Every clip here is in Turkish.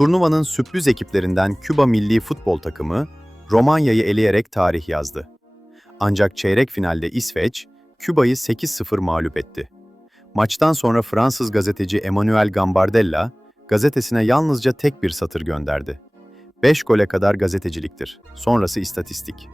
Turnuvanın sürpriz ekiplerinden Küba milli futbol takımı Romanya'yı eleyerek tarih yazdı. Ancak çeyrek finalde İsveç, Küba'yı 8-0 mağlup etti. Maçtan sonra Fransız gazeteci Emmanuel Gambardella, gazetesine yalnızca tek bir satır gönderdi. 5 gole kadar gazeteciliktir, sonrası istatistik.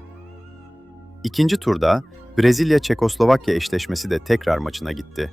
İkinci turda Brezilya-Çekoslovakya eşleşmesi de tekrar maçına gitti.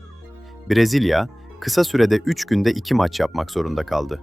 Brezilya, kısa sürede 3 günde 2 maç yapmak zorunda kaldı.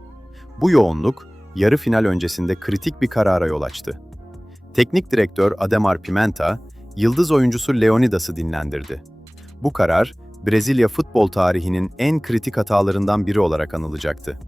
Bu yoğunluk, yarı final öncesinde kritik bir karara yol açtı. Teknik direktör Ademar Pimenta, yıldız oyuncusu Leonidas'ı dinlendirdi. Bu karar, Brezilya futbol tarihinin en kritik hatalarından biri olarak anılacaktı.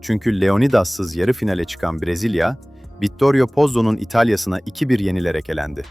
Çünkü Leonidas'sız yarı finale çıkan Brezilya, Vittorio Pozzo'nun İtalya'sına 2-1 yenilerek elendi.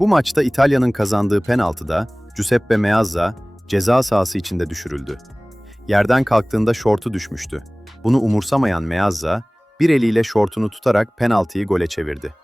Bu maçta İtalya'nın kazandığı penaltıda Giuseppe Meazza ceza sahası içinde düşürüldü. Yerden kalktığında şortu düşmüştü. Bunu umursamayan Meazza, bir eliyle şortunu tutarak penaltıyı gole çevirdi.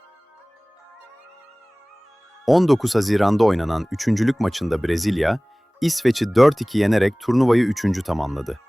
19 Haziran'da oynanan üçüncülük maçında Brezilya, İsveç'i 4-2 yenerek turnuvayı üçüncü tamamladı.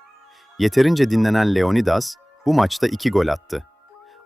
Yeterince dinlenen Leonidas, bu maçta 2 gol attı.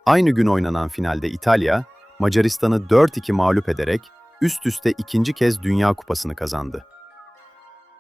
Aynı gün oynanan finalde İtalya, Macaristan'ı 4-2 mağlup ederek üst üste ikinci kez Dünya Kupası'nı kazandı.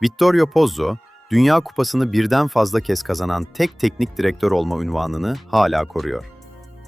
Vittorio Pozzo, Dünya Kupası'nı birden fazla kez kazanan tek teknik direktör olma unvanını hala koruyor.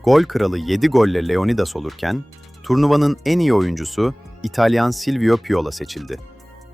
Gol kralı 7 golle Leonidas olurken, turnuvanın en iyi oyuncusu İtalyan Silvio Piola seçildi.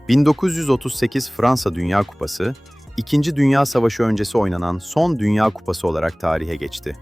1938 Fransa Dünya Kupası, İkinci Dünya Savaşı öncesi oynanan son Dünya Kupası olarak tarihe geçti.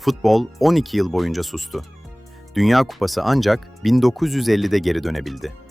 Futbol 12 yıl boyunca sustu. Dünya Kupası ancak 1950'de geri dönebildi.